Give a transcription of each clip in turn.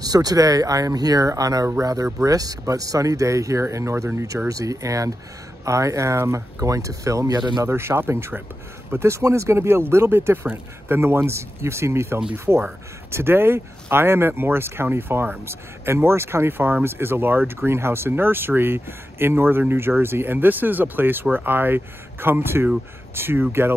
So today I am here on a rather brisk but sunny day here in northern New Jersey and I am going to film yet another shopping trip. But this one is going to be a little bit different than the ones you've seen me film before. Today I am at Morris County Farms and Morris County Farms is a large greenhouse and nursery in northern New Jersey and this is a place where I come to to get a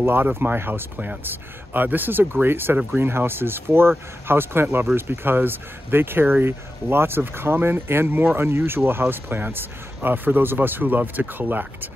lot of my house plants. Uh, this is a great set of greenhouses for houseplant lovers because they carry lots of common and more unusual houseplants uh, for those of us who love to collect.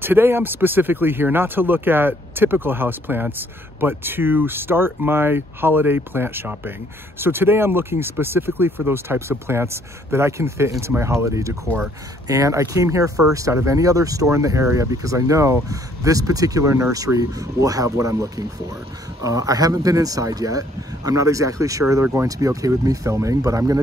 Today I'm specifically here not to look at typical houseplants, but to start my holiday plant shopping. So today I'm looking specifically for those types of plants that I can fit into my holiday decor. And I came here first out of any other store in the area because I know this particular nursery will have what I'm looking for. Uh, I haven't been inside yet. I'm not exactly sure they're going to be okay with me filming, but I'm gonna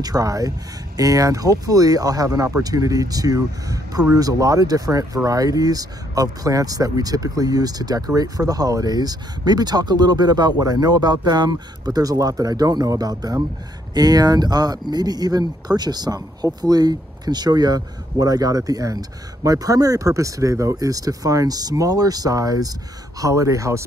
try. And hopefully I'll have an opportunity to peruse a lot of different varieties of plants that we typically use to decorate for the holidays. Maybe talk a little bit about what I know about them, but there's a lot that I don't know about them. And uh, maybe even purchase some. Hopefully can show you what I got at the end. My primary purpose today though is to find smaller sized holiday house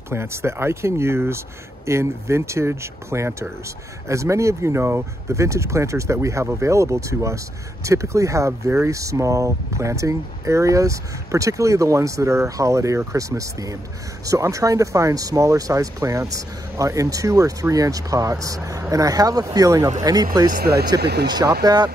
plants that I can use in vintage planters. As many of you know, the vintage planters that we have available to us typically have very small planting areas, particularly the ones that are holiday or Christmas themed. So I'm trying to find smaller size plants uh, in two or three inch pots. And I have a feeling of any place that I typically shop at,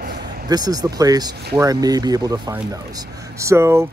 this is the place where I may be able to find those. So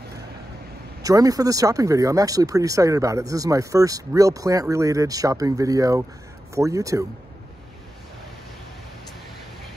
join me for this shopping video. I'm actually pretty excited about it. This is my first real plant related shopping video for YouTube.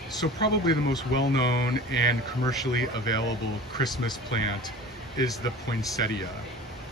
So probably the most well-known and commercially available Christmas plant is the poinsettia,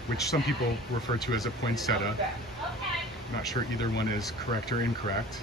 which some people refer to as a poinsettia. I'm not sure either one is correct or incorrect.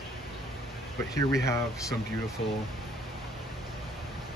But here we have some beautiful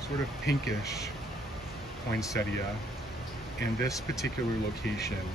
sort of pinkish poinsettia and this particular location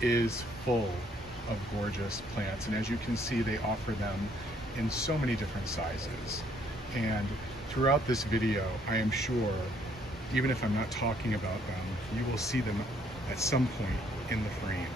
is full of gorgeous plants and as you can see they offer them in so many different sizes and throughout this video I am sure even if I'm not talking about them you will see them at some point in the frame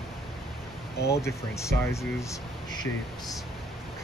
all different sizes shapes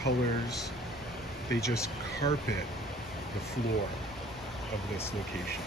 colors they just carpet the floor of this location.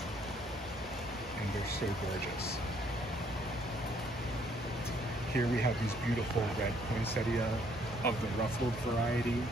And they're so gorgeous. Here we have these beautiful red poinsettia of the ruffled variety.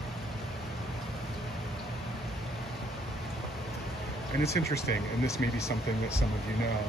And it's interesting, and this may be something that some of you know,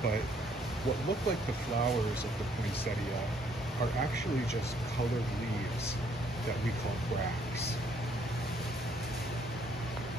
but what look like the flowers of the poinsettia are actually just colored leaves that we call bracts.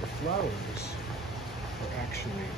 The flowers are actually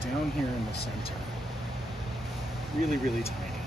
down here in the center. Really, really tiny.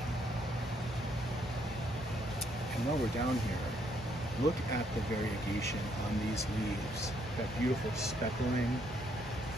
While we're down here, look at the variegation on these leaves. That beautiful speckling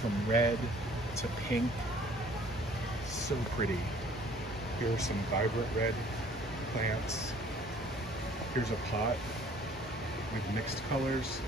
from red to pink. So pretty. Here are some vibrant red plants. Here's a pot with mixed colors.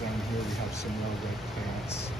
down here we have some more red plants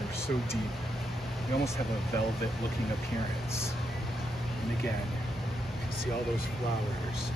that are so deep. They almost have a velvet looking appearance. And again, you can see all those flowers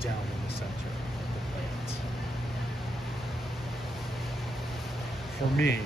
down in the center of the plant. For me,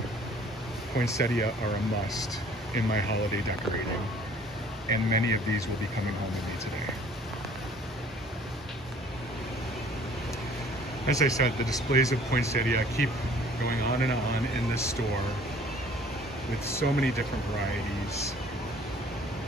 poinsettia are a must in my holiday decorating, and many of these will be coming home with me today. As I said, the displays of poinsettia keep going on and on in this store with so many different varieties.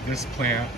This plant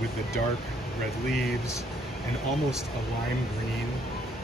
with the dark red leaves and almost a lime green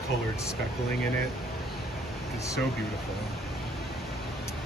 colored speckling in it is so beautiful.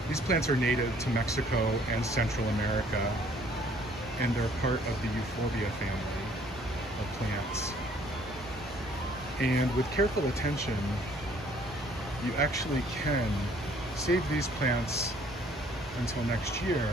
These plants are native to Mexico and Central America and they're part of the Euphorbia family of plants. And with careful attention, you actually can save these plants until next year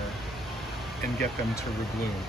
and get them to rebloom.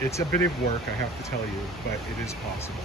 it's a bit of work, I have to tell you, but it is possible.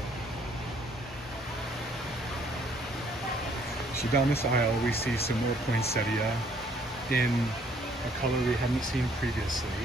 So down this aisle, we see some more poinsettia in a color we hadn't seen previously.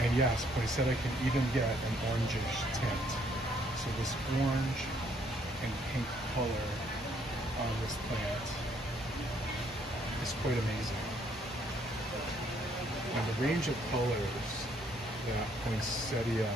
And yes, poinsettia can even get an orangish tint. So this orange and pink color on this plant is quite amazing. And the range of colors that poinsettia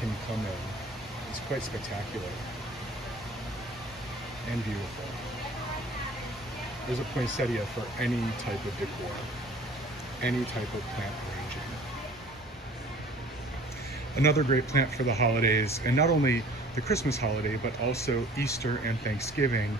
can come in is quite spectacular and beautiful. There's a poinsettia for any type of decor, any type of plant arranging. Another great plant for the holidays, and not only the Christmas holiday, but also Easter and Thanksgiving,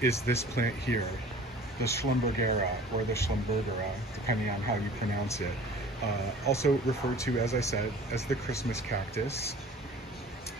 is this plant here, the Schlumbergera or the Schlumbergera, depending on how you pronounce it. Uh, also referred to, as I said, as the Christmas cactus.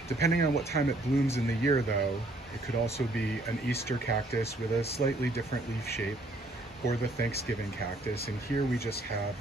Depending on what time it blooms in the year though, it could also be an Easter cactus with a slightly different leaf shape or the Thanksgiving cactus. And here we just have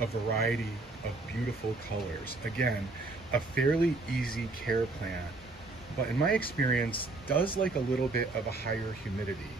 a variety of beautiful colors. Again, a fairly easy care plant, but in my experience, does like a little bit of a higher humidity.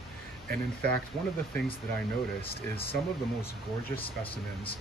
And in fact, one of the things that I noticed is some of the most gorgeous specimens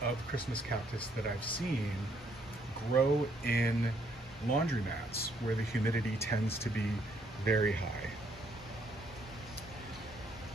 of Christmas cactus that I've seen grow in laundromats where the humidity tends to be very high.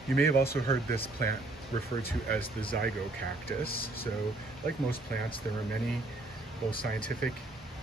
You may have also heard this plant referred to as the zygo cactus. So like most plants, there are many both scientific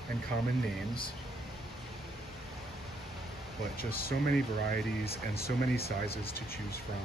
and common names, but just so many varieties and so many sizes to choose from.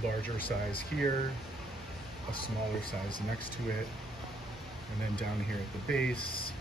A larger size here, a smaller size next to it, and then down here at the base,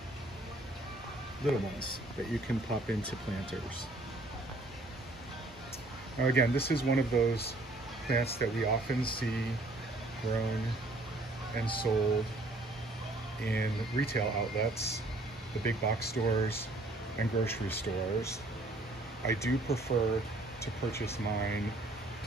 little ones that you can pop into planters. Now again, this is one of those plants that we often see grown and sold in retail outlets, the big box stores and grocery stores. I do prefer to purchase mine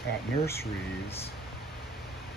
at nurseries.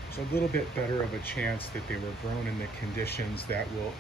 It's a little bit better of a chance that they were grown in the conditions that will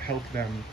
help them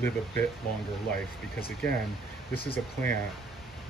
live a bit longer life because again, this is a plant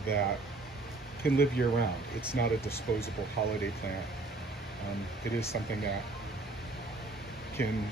that can live year round. It's not a disposable holiday plant. Um, it is something that can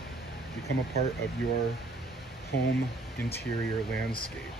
become a part of your home interior landscape.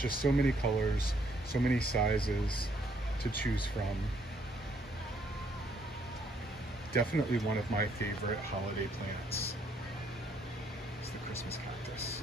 Just so many colors, so many sizes to choose from. Definitely one of my favorite holiday plants is the Christmas cactus.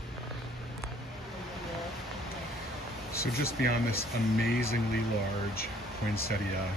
So just beyond this amazingly large poinsettia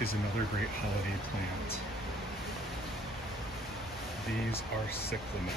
is another great holiday plant. These are cyclamen.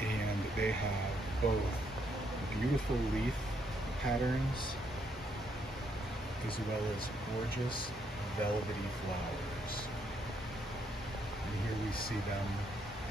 And they have both beautiful leaf patterns as well as gorgeous velvety flowers. And here we see them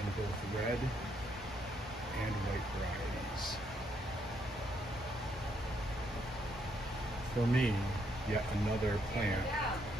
in both red and white varieties. for me, yet another plant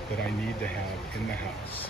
that I need to have in the house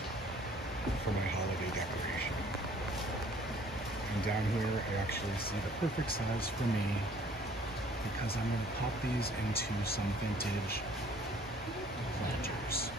for my holiday decoration. And down here, I actually see the perfect size for me because I'm going to pop these into some vintage planters.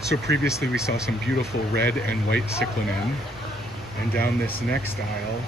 So previously we saw some beautiful red and white cyclamen. And down this next aisle,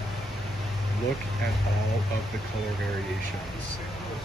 look at all of the color variations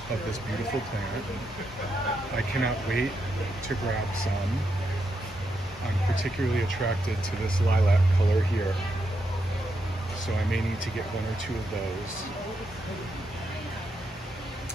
of this beautiful plant. I cannot wait to grab some. I'm particularly attracted to this lilac color here. So I may need to get one or two of those.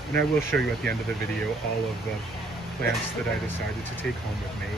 And I will show you at the end of the video all of the plants that I decided to take home with me.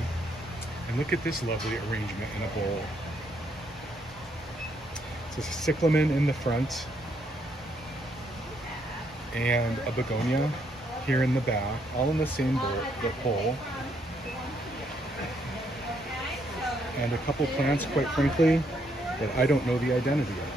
And look at this lovely arrangement in a bowl. It's a cyclamen in the front, and a begonia here in the back, all in the same bowl, the pole. And a couple plants, quite frankly, that I don't know the identity of.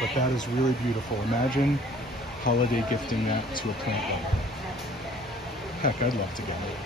But that is really beautiful. Imagine holiday gifting that to a plant lover. Heck, I'd love to get it.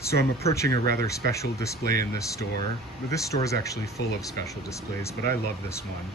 So I'm approaching a rather special display in this store. This store is actually full of special displays, but I love this one.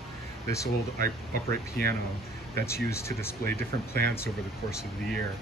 This old upright piano that's used to display different plants over the course of the year.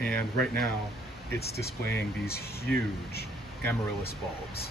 And right now, it's displaying these huge amaryllis bulbs.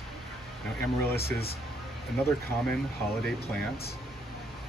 Now amaryllis is another common holiday plant.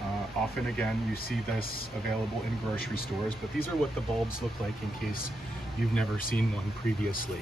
Uh, often again, you see this available in grocery stores, but these are what the bulbs look like in case you've never seen one previously.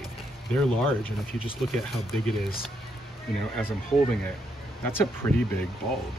They're large, and if you just look at how big it is, you know, as I'm holding it, that's a pretty big bulb.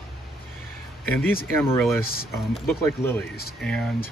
And these amaryllis um, look like lilies, and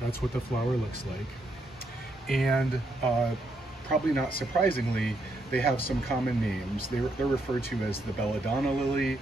that's what the flower looks like. And uh, probably not surprisingly, they have some common names. They're, they're referred to as the belladonna lily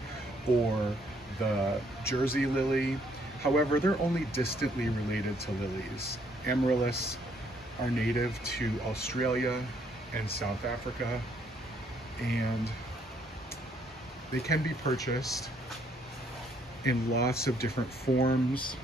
or the Jersey lily. However, they're only distantly related to lilies. Amaryllis are native to Australia and South Africa, and they can be purchased in lots of different forms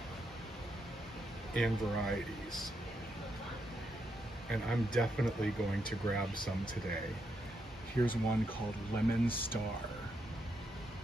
and varieties. And I'm definitely going to grab some today. Here's one called Lemon Star.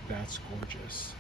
That's gorgeous.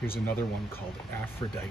Here's another one called Aphrodite.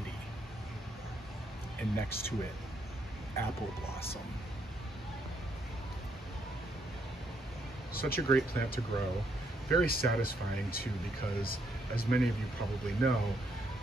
And next to it, Apple Blossom. Such a great plant to grow. Very satisfying too because, as many of you probably know,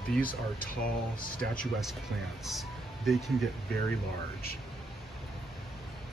these are tall, statuesque plants. They can get very large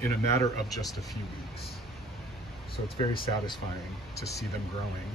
in a matter of just a few weeks. So it's very satisfying to see them growing.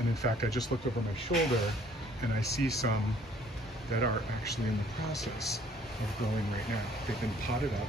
And in fact, I just looked over my shoulder and I see some that are actually in the process of growing right now. They've been potted up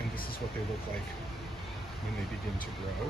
and this is what they look like when they begin to grow.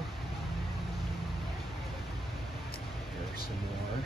Here are some more.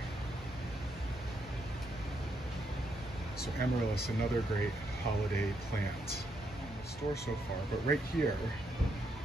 So amaryllis, another great holiday plant. In the store so far, but right here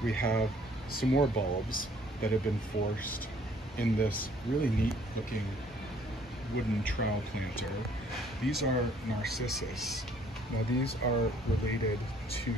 we have some more bulbs that have been forced in this really neat looking wooden trowel planter. These are narcissus. Now these are related to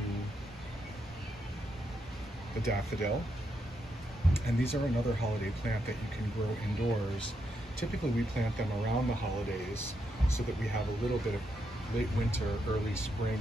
the daffodil. And these are another holiday plant that you can grow indoors. Typically we plant them around the holidays so that we have a little bit of late winter, early spring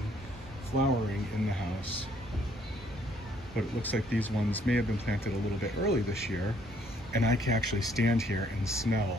flowering in the house. But it looks like these ones may have been planted a little bit early this year and I can actually stand here and smell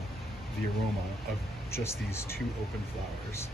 the aroma of just these two open flowers.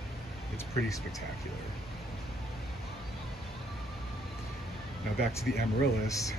It's pretty spectacular. Now back to the amaryllis.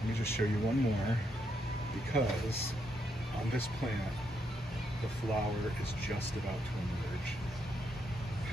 Let me just show you one more because on this plant, the flower is just about to emerge.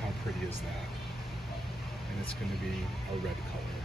How pretty is that? And it's gonna be a red color.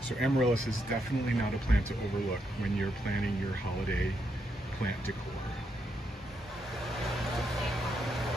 So amaryllis is definitely not a plant to overlook when you're planning your holiday plant decor.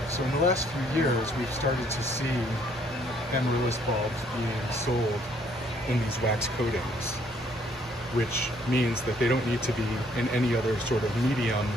So in the last few years, we've started to see amaryllis bulbs being sold in these wax coatings, which means that they don't need to be in any other sort of medium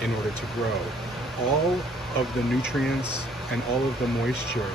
in order to grow. All of the nutrients and all of the moisture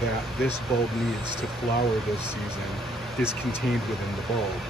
that this bulb needs to flower this season is contained within the bulb.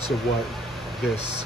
So what this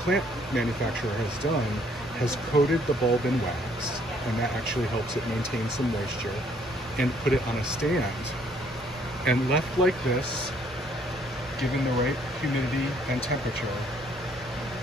plant manufacturer has done has coated the bulb in wax, and that actually helps it maintain some moisture, and put it on a stand. And left like this, given the right humidity and temperature,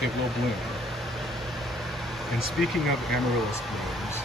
it will bloom. And speaking of amaryllis blooms,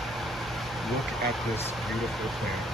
look at this beautiful plant.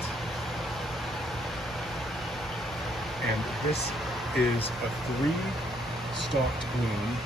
And this is a three stalked bloom.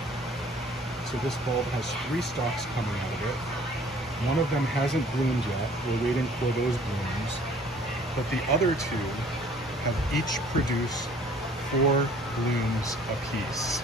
So this bulb has three stalks coming out of it. One of them hasn't bloomed yet. We're waiting for those blooms. But the other two have each produced four blooms apiece.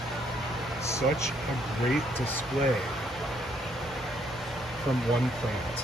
Such a great display from one plant.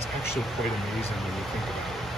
It's actually quite amazing when you think about it.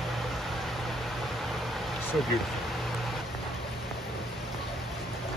So beautiful.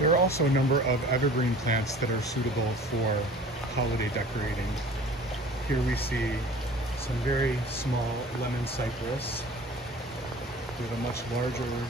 There are also a number of evergreen plants that are suitable for holiday decorating. Here we see some very small lemon cypress with a much larger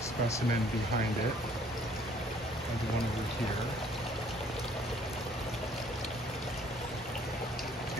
specimen behind it. And one over here.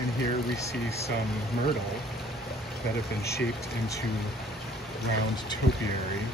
And here we see some myrtle that have been shaped into round topiary.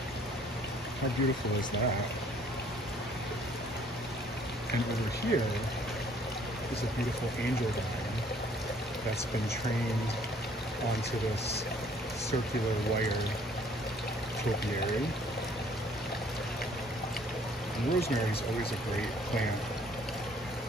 How beautiful is that? And over here is a beautiful angel vine that's been trained onto this circular wire topiary. And rosemary is always a great plant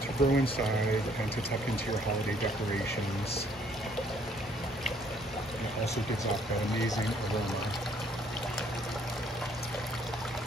to grow inside and to tuck into your holiday decorations. And it also gives off that amazing aroma.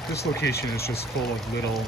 This location is just full of little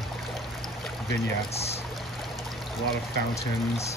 vignettes, a lot of fountains.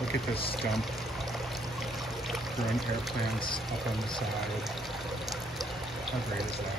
Look at this stump growing air plants up on the side. How great is that?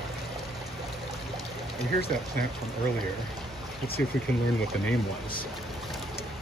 And here's that plant from earlier. Let's see if we can learn what the name was.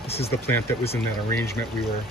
This is the plant that was in that arrangement we were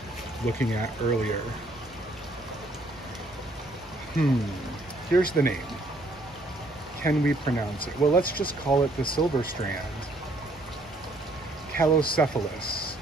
looking at earlier. Hmm, here's the name. Can we pronounce it? Well, let's just call it the silver strand. Calocephalus,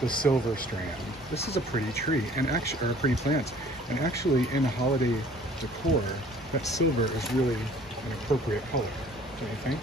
the silver strand. This is a pretty tree, and actually, or a pretty plant. And actually, in holiday decor, that silver is really an appropriate color, don't you think?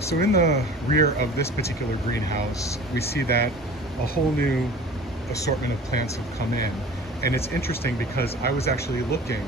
So in the rear of this particular greenhouse, we see that a whole new assortment of plants have come in. And it's interesting because I was actually looking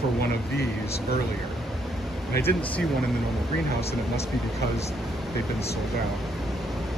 for one of these earlier. And I didn't see one in the normal greenhouse and it must be because they've been sold out.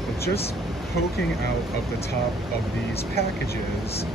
But just poking out of the top of these packages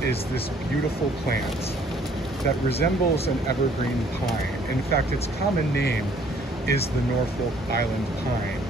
is this beautiful plant that resembles an evergreen pine. In fact, its common name is the Norfolk Island pine.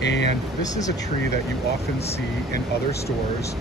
And this is a tree that you often see in other stores.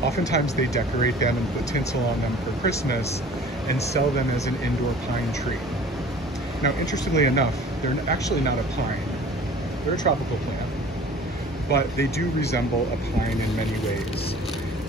Oftentimes they decorate them and put tinsel on them for Christmas and sell them as an indoor pine tree. Now, interestingly enough, they're actually not a pine. They're a tropical plant, but they do resemble a pine in many ways.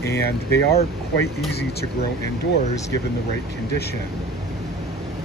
And they are quite easy to grow indoors given the right condition.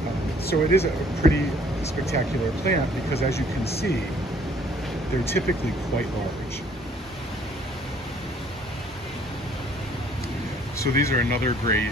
Um, so it is a pretty spectacular plant because as you can see, they're typically quite large. So these are another great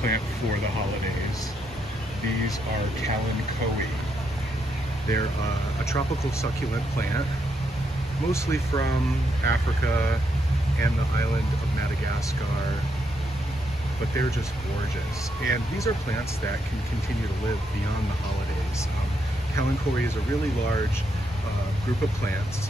plant for the holidays. These are kalanchoe. They're uh, a tropical succulent plant, mostly from Africa and the island of Madagascar, but they're just gorgeous. And these are plants that can continue to live beyond the holidays. Um, kalanchoe is a really large uh, group of plants.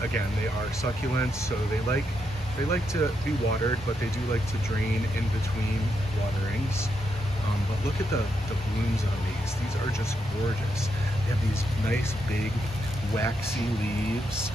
Again, they are succulents, so they like they like to be watered, but they do like to drain in between waterings. Um, but look at the, the blooms on these. These are just gorgeous. They have these nice big waxy leaves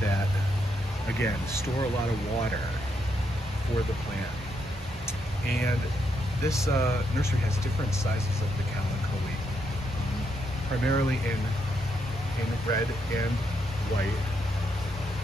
that, again, store a lot of water for the plant. And this uh, nursery has different sizes of the kalanchoe, um, primarily in, in red and white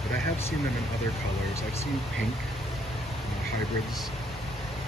but I have seen them in other colors. I've seen pink uh, hybrids,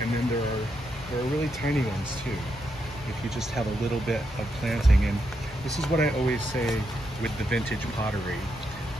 and then there are there are really tiny ones too. If you just have a little bit of planting, and this is what I always say with the vintage pottery.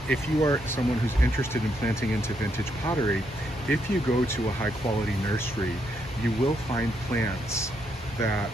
If you are someone who's interested in planting into vintage pottery, if you go to a high quality nursery, you will find plants that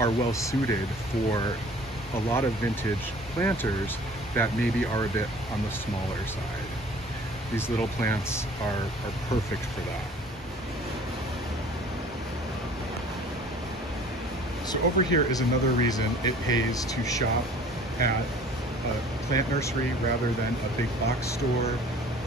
are well suited for a lot of vintage planters that maybe are a bit on the smaller side. These little plants are, are perfect for that. So over here is another reason it pays to shop at a plant nursery rather than a big box store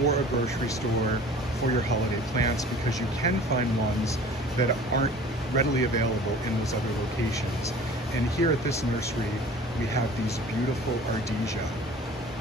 or a grocery store for your holiday plants because you can find ones that aren't readily available in those other locations. And here at this nursery, we have these beautiful Ardisia,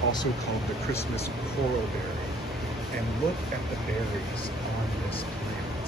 also called the Christmas coral berry. And look at the berries on this plant.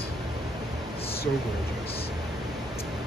So gorgeous.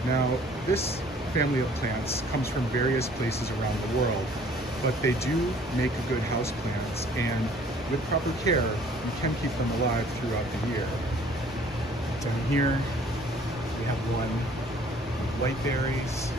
Now, this family of plants comes from various places around the world, but they do make good house plants, and with proper care, you can keep them alive throughout the year. Down here, we have one with white berries.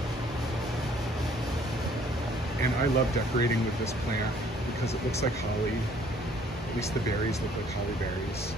And I love decorating with this plant because it looks like holly. At least the berries look like holly berries.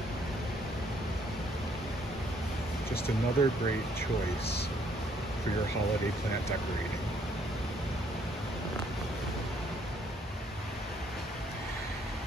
Just another great choice for your holiday plant decorating.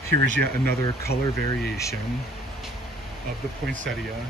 Here is yet another color variation of the poinsettia.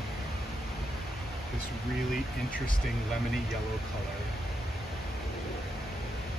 This really interesting lemony yellow color.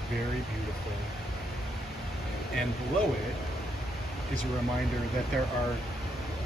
Very beautiful. And below it is a reminder that there are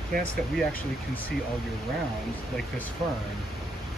plants that we actually can see all year round, like this fern,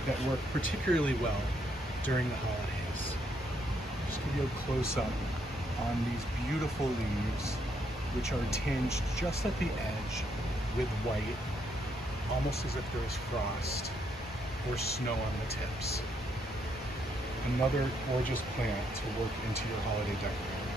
that work particularly well during the holidays. Just give you a close up on these beautiful leaves which are tinged just at the edge with white, almost as if there is frost or snow on the tips. Another gorgeous plant to work into your holiday decorating.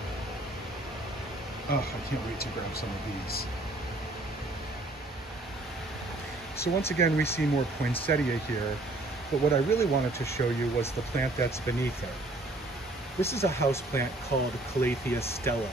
Oh, I can't wait to grab some of these. So once again, we see more poinsettia here, but what I really wanted to show you was the plant that's beneath it. This is a house plant called Calathea stella.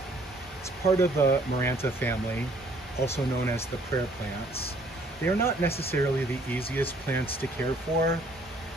It's part of the Maranta family, also known as the prayer plants. They are not necessarily the easiest plants to care for.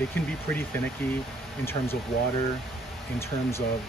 They can be pretty finicky in terms of water, in terms of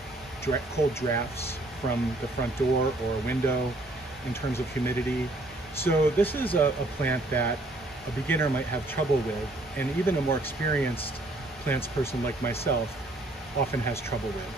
dra cold drafts from the front door or window, in terms of humidity. So this is a, a plant that a beginner might have trouble with, and even a more experienced plants person like myself often has trouble with.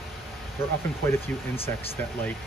There are often quite a few insects that like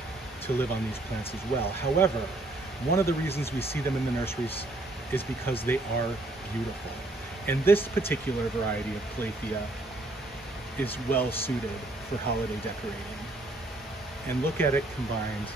to live on these plants as well. However, one of the reasons we see them in the nurseries is because they are beautiful. And this particular variety of Calathea is well suited for holiday decorating. And look at it combined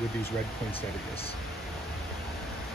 with these red poinsettias.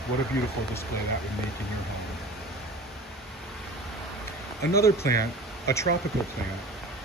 What a beautiful display that would make in your home. Another plant, a tropical plant,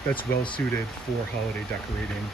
that's well suited for holiday decorating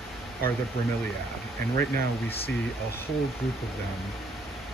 are the bromeliad. And right now we see a whole group of them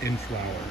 in flower.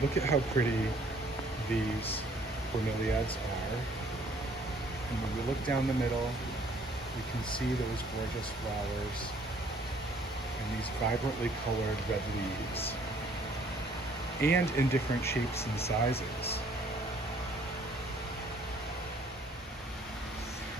Look at how pretty these bromeliads are. And when we look down the middle, we can see those gorgeous flowers and these vibrantly colored red leaves. And in different shapes and sizes.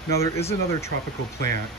Now there is another tropical plant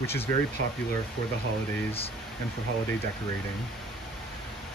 which is very popular for the holidays and for holiday decorating.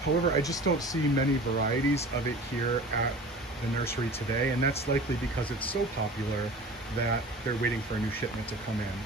However, I just don't see many varieties of it here at the nursery today, and that's likely because it's so popular that they're waiting for a new shipment to come in.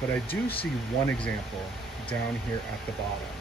But I do see one example down here at the bottom,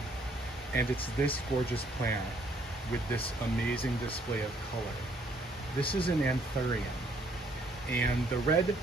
and it's this gorgeous plant with this amazing display of color. This is an anthurium, and the red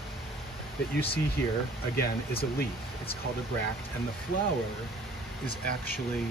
that you see here, again, is a leaf. It's called a bract, and the flower is actually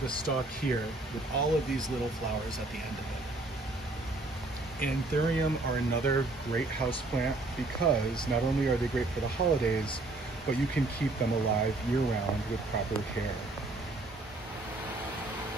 the stalk here with all of these little flowers at the end of it. Anthurium are another great house plant because not only are they great for the holidays, but you can keep them alive year-round with proper care.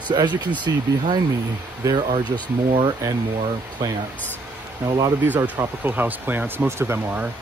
So as you can see behind me, there are just more and more plants. Now, a lot of these are tropical house plants, most of them are,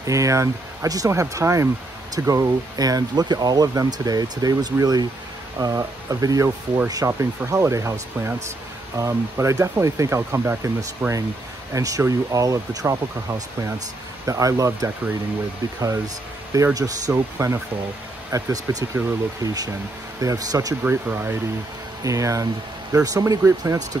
and I just don't have time to go and look at all of them today. Today was really uh, a video for shopping for holiday house plants, um, but I definitely think I'll come back in the spring and show you all of the tropical house plants that I love decorating with because they are just so plentiful at this particular location. They have such a great variety and there are so many great plants to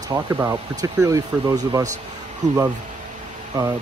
talk about, particularly for those of us who love uh,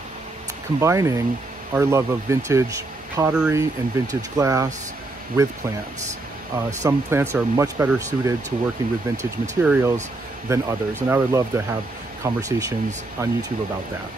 combining our love of vintage pottery and vintage glass with plants. Uh, some plants are much better suited to working with vintage materials than others, and I would love to have conversations on YouTube about that.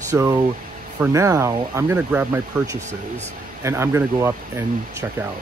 So for now, I'm gonna grab my purchases and I'm gonna go up and check out.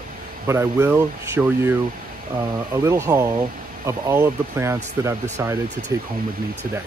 But I will show you uh, a little haul of all of the plants that I've decided to take home with me today.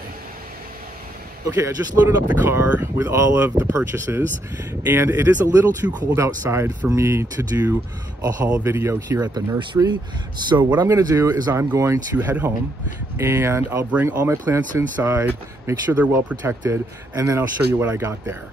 Okay, I just loaded up the car with all of the purchases and it is a little too cold outside for me to do a haul video here at the nursery. So what I'm gonna do is I'm going to head home and I'll bring all my plants inside, make sure they're well protected, and then I'll show you what I got there.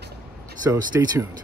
So stay tuned.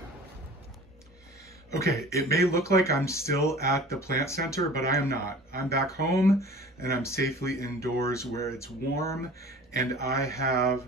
Okay, it may look like I'm still at the plant center, but I am not. I'm back home and I'm safely indoors where it's warm and I have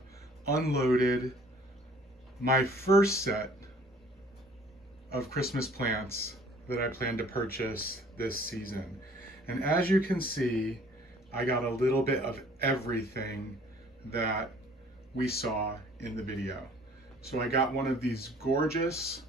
unloaded my first set of Christmas plants that I plan to purchase this season. And as you can see, I got a little bit of everything that we saw in the video. So I got one of these gorgeous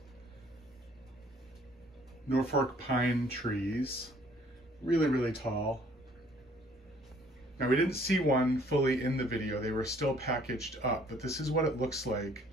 Norfolk pine trees, really, really tall. Now we didn't see one fully in the video, they were still packaged up, but this is what it looks like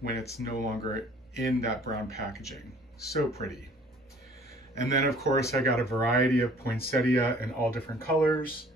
when it's no longer in that brown packaging. So pretty. And then of course I got a variety of poinsettia in all different colors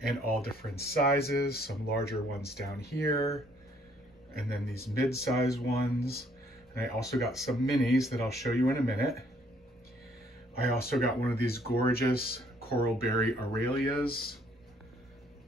and all different sizes, some larger ones down here, and then these mid-size ones. And I also got some minis that I'll show you in a minute. I also got one of these gorgeous coral berry aralias,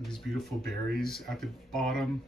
these beautiful berries at the bottom.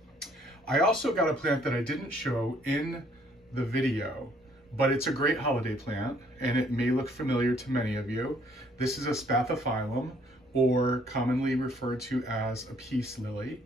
I also got a plant that I didn't show in the video, but it's a great holiday plant and it may look familiar to many of you. This is a spathiphyllum or commonly referred to as a peace lily.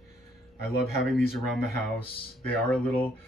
I love having these around the house. They are a little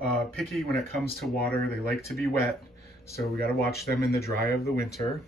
uh, picky when it comes to water. They like to be wet, so we gotta watch them in the dry of the winter.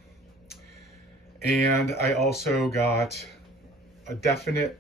And I also got a definite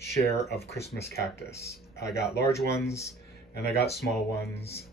share of Christmas cactus. I got large ones and I got small ones,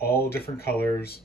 all different colors.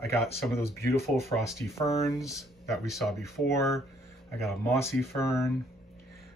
I got some of those beautiful frosty ferns that we saw before. I got a mossy fern.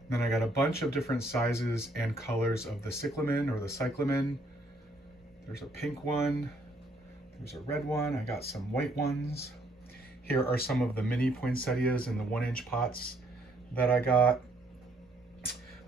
Then I got a bunch of different sizes and colors of the cyclamen or the cyclamen. There's a pink one. There's a red one. I got some white ones. Here are some of the mini poinsettias in the one inch pots that I got.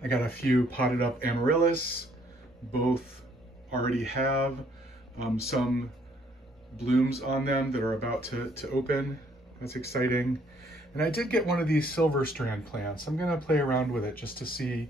I got a few potted up amaryllis. Both already have um, some blooms on them that are about to, to open. That's exciting. And I did get one of these silver strand plants. I'm gonna play around with it just to see,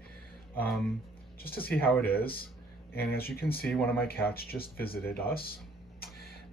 um, just to see how it is. And as you can see, one of my cats just visited us.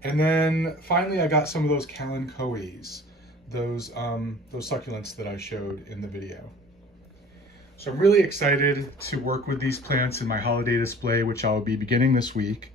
And then finally, I got some of those kalanchoes, those, um, those succulents that I showed in the video. So I'm really excited to work with these plants in my holiday display, which I'll be beginning this week,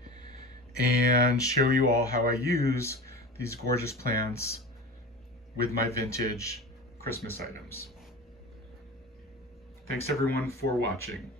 and show you all how I use these gorgeous plants with my vintage Christmas items. Thanks everyone for watching.